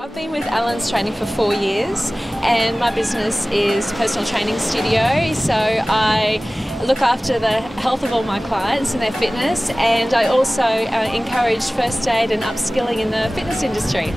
I've been with Allens Training for four years, and my business is personal training studio. So I look after the health of all my clients and their fitness, and I also uh, encourage first aid and upskilling in the fitness industry.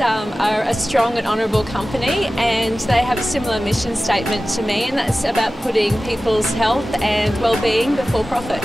Um, are a strong and honourable company, and they have a similar mission statement to me, and that's about putting people's health and well-being before profit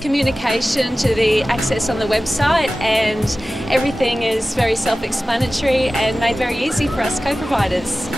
communication to the access on the website and everything is very self-explanatory and made very easy for us co-providers.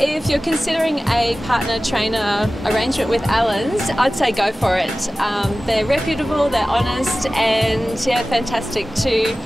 If you're considering a partner trainer arrangement with Allens, I'd say go for it. Um, they're reputable, they're honest and yeah, fantastic to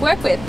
work with.